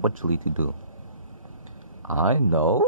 What shall we do? I know.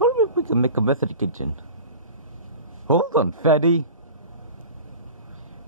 If we can make a mess of the kitchen? Hold on, fatty.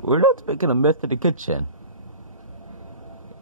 We're not making a mess of the kitchen.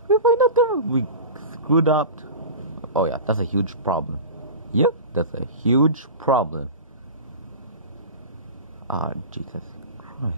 We find out that we screwed up. Oh yeah, that's a huge problem. Yep, that's a huge problem. Ah, Jesus Christ.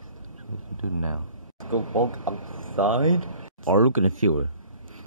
What should we do now? Let's go walk outside. Or look in the sewer.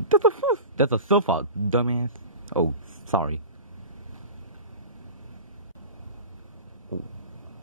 That's a, that's a sofa, dumbass. Oh, sorry.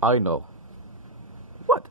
I know. What?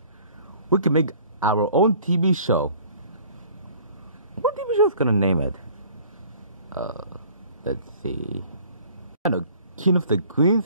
We can make our own TV show. What TV show is gonna name it? Uh, let's see. I know, King of the Queens?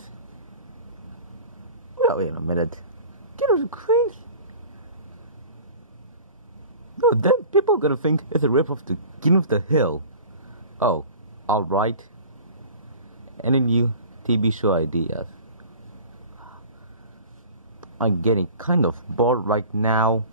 Wait, wait a minute. King of the Queens? No, then people are gonna think it's a rip of the King of the Hill. Oh, alright. Any new TV show ideas? I'm getting kind of bored right now.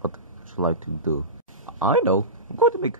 What should I to do? I know. I'm going to make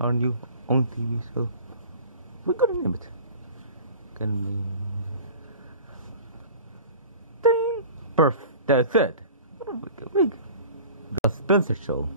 our new own TV show. We're gonna name it. Gonna name. Ding! Perf. That's it. The Spencer Show.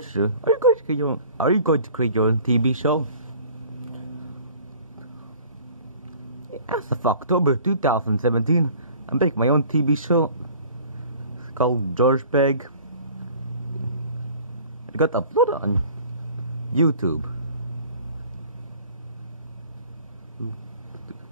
Are you going to create your own, Are you going to create your own TV show? As of October 2017, I'm making my own TV show. It's called George Pig. It got uploaded on YouTube.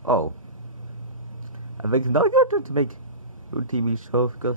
Oh. I think now your turn to make your TV show because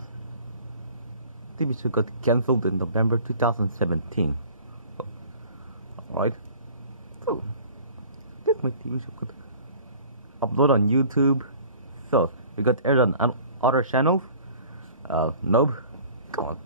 Show got cancelled in November 2017. Oh. Alright. So, this my TV show could upload on YouTube. So, we got aired on other channels. Uh, nope. Come on.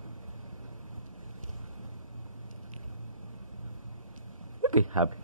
You be happy.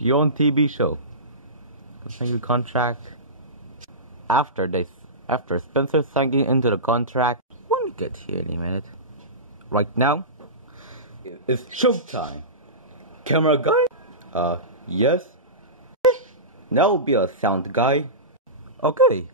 Your own TV show. Sign the contract. After this, after Spencer signing into the contract, we get here in a minute. Right now, it's showtime. Camera guy? Uh, yes. Now be a sound guy. Okay.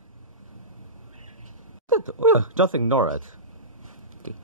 That, uh, just ignore it. Okay.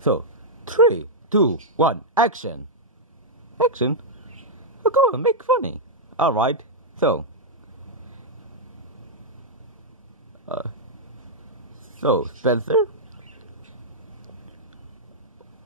So, three, two, one, action. Action? Oh, go on, make funny. Alright, so. Uh, so, Spencer?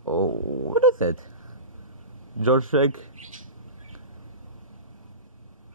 Oh, it? George Shrek?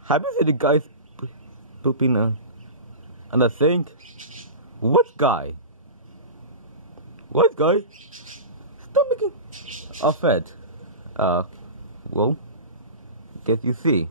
Have you seen the guy pooping on, on the sink? What guy? What guy? Stop making a fed. Uh, well, guess you see.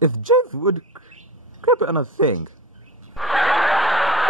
If James would it on a thing,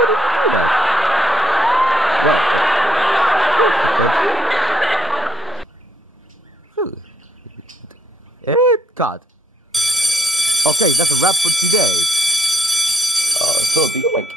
how did you do that? Well, it got. Okay, that's a wrap for today. Uh, so, do you like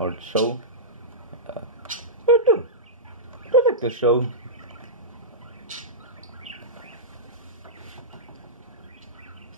our show? Uh, I do. I like the show.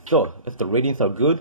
So, if the ratings are good,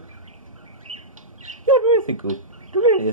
yeah, really good. The rating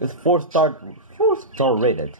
is four star, four star rated.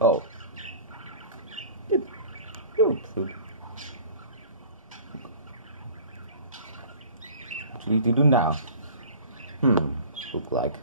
Oh, you're good. What do we do now? Hmm, look like.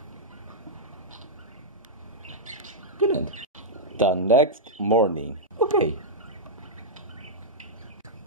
Good. The next morning. Okay.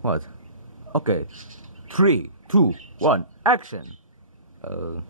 What? Okay. Three, two, one, action. Uh,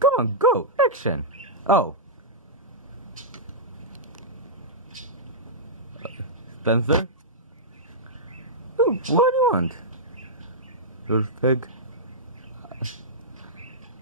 come on, go, action. Oh. Spencer? What do you want? Little pig.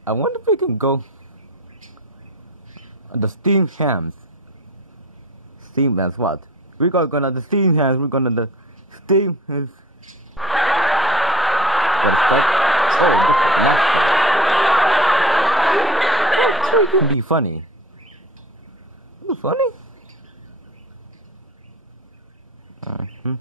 I wonder if we can go the steam hams. Steam hams, what? We're gonna the steam hams. We're gonna the steam hams. But start Oh, that's a can be funny. It funny? Uh-huh.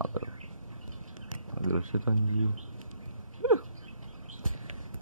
I'll go. I'll go shit on you.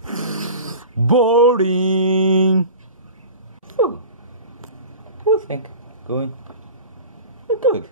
Boring. Oh, who think going? Good.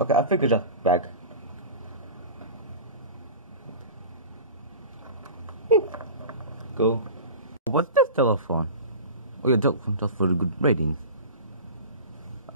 Okay, I figured that back. Go. What's this telephone? Oh, your telephone just for the good ratings.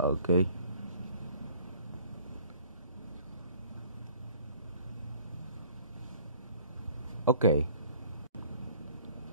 Okay. Okay.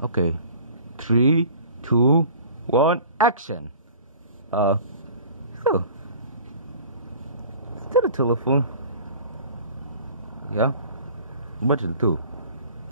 Okay. Three, two, one, action. Uh, so. Is that a telephone? Yeah. What to do?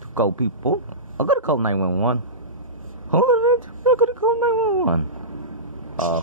To call people? I gotta call 911. Hold on a minute. I gotta call 911. Uh,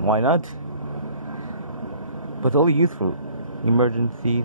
why not? But only used for emergencies.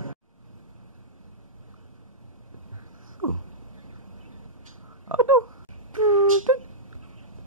I know.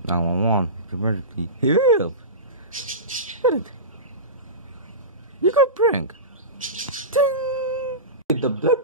911, emergency. Help! Get. You got prank. Ding! The black,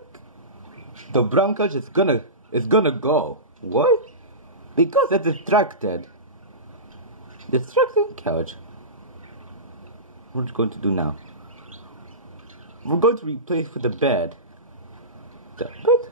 the brown couch is gonna, is gonna go. What? Because it's distracted. Distracting couch. What are we going to do now? We're going to replace with the bed. The bed?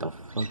The fuck?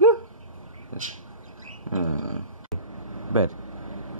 Yeah. Hmm. Bed.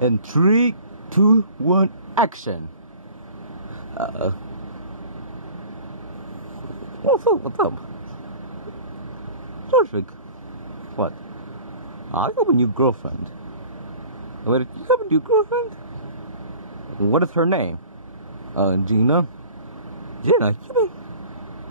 In three, two, one, action. Uh. What's up? What's up? George, what? I have a new girlfriend. Wait, you have a new girlfriend? What is her name? Uh, Gina. Gina, you mean,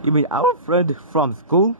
you mean our friend from school?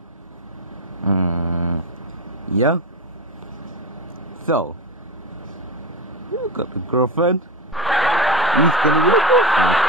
Hmm. Yeah. So, you got a girlfriend? Who's gonna be your girlfriend?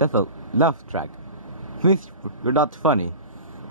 That's a laugh track. Miss, you're not funny.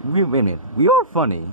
Wait a minute, we are funny.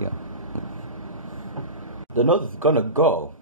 Yeah. The nose is gonna go.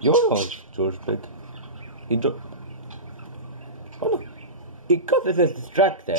Your nose, George Pig. He do- oh no. Because it is distracted.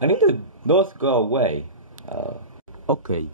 I need the nose go away. Uh, okay.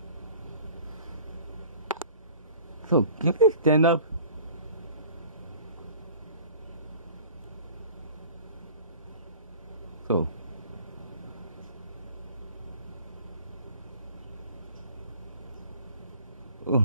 So, can you stand up? So. Oh.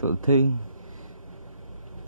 So, take.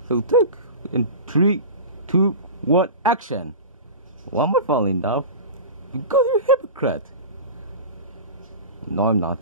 So take in three, two, one, action. Am I falling down? Because you're a hypocrite. No, I'm not.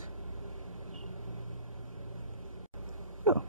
Yeah.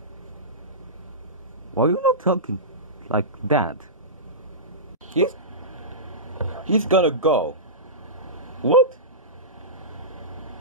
Why are you not talking like that? He's he's gonna go. What?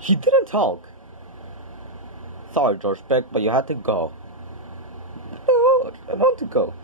He didn't talk. Sorry, George Beck, but you had to go. No, I want to go.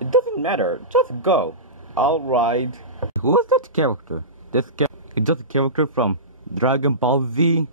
It doesn't matter. Just go. All right. Who is that character? This character is just a character from Dragon Ball Z.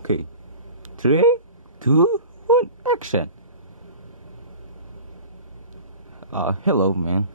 Okay. Three, two, one, action. Uh, hello, man.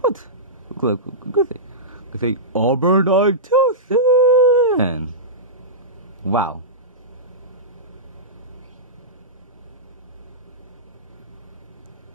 What? Good, good, good thing. Good thing. Albert Einstein. Wow.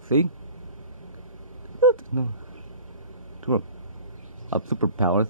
See? No. Two up superpowers.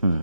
hmm.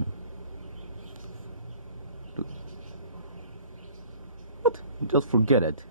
What? Just forget it.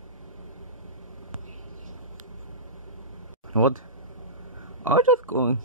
What? I'm just.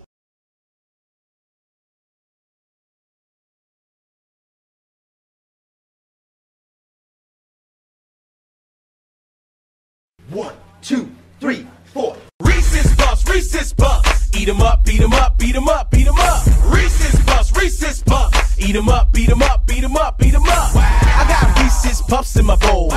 One, two, three, four. Reese's Puffs, Reese's Puffs. Eat beat 'em up, beat 'em up. Beat 'em up. Reese's Puffs, Reese's Puffs. Eat 'em up, beat 'em up, beat 'em up, beat 'em up. I got Reese's Puffs in my bowl.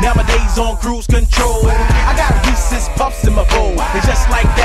Nowadays on cruise control. I got Reese's Puffs in my bowl. And just like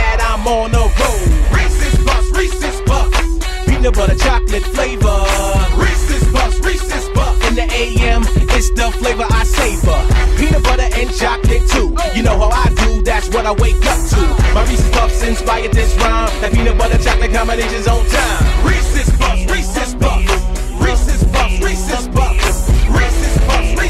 Peanut butter chocolate flavor. Reese's Puffs, Reese's Puffs. In the AM, it's the flavor I savor. Peanut butter and chocolate too. You know how I do, that's what I wake up to. My Reese's Puffs inspired this rhyme. That peanut butter chocolate combination's on time.